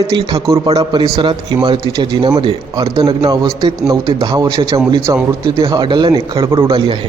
येथील ठाकूरपाडा परिसरात इमारतीच्या जिन्यामध्ये अर्धनग्न अवस्थेत नऊ ते दहा वर्षाच्या मुलीचा मृतदेह आढळल्याने खळबळ उडाली आहे.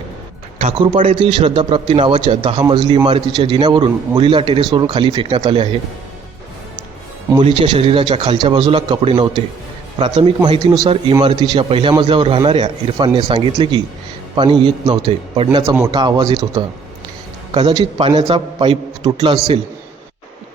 ठाकूरपाडा येथील श्रद्धाप्राप्ती नावाच्या दहा मजली इमारतीच्या जिन्यावरून मुलीला टेरेसवरून खाली फेकण्यात आले आहे. मुलीच्या शरीराच्या खालच्या बाजूला कपडे नव्हते. प्राथमिक माहितीनुसार इमारतीच्या पहिल्या मजल्यावर राहणाऱ्या इरफानने सांगितले की पाणी येत नव्हते पडण्याचा मोठा आवाज येत होता. कदाचित पाण्याचा पाईप तुटला असेल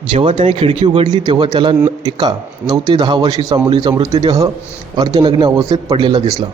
जेव्हा त्याने खिडकी उघडली तेव्हा त्याला न एका नऊ ते दहा वर्षीचा मुलीचा मृतदेह अर्धनग्न अवस्थेत पडलेला दिसला.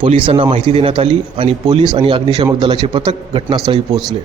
पोलिसांना माहिती देण्यात आली आणि पोलीस आणि अग्निशामक दलाचे पथक घटनास्थळी पोहोचले.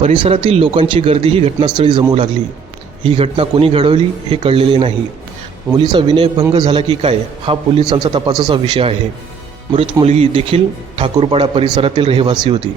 परिसरातील लोकांची गर्दी ही घटनास्थळी जमू लागली. ही घटना कोणी घडवली हे कळलेले नाही. मुलीचा विनयभंग झाला की काय हा पोलिसांचा तपासाचा विषय आहे. मृत मुलगी देखील ठाकूरपाडा परिसरातील रहिवासी होती.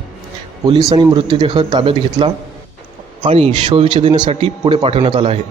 पोलिसांनी मृतदेह ताब्यात घेतला आणि शवविच्छेदनासाठी पुढे पाठवण्यात आला आहे.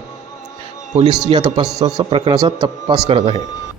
पोलीस या तपासाचा प्रकरणाचा तपास करत आहे.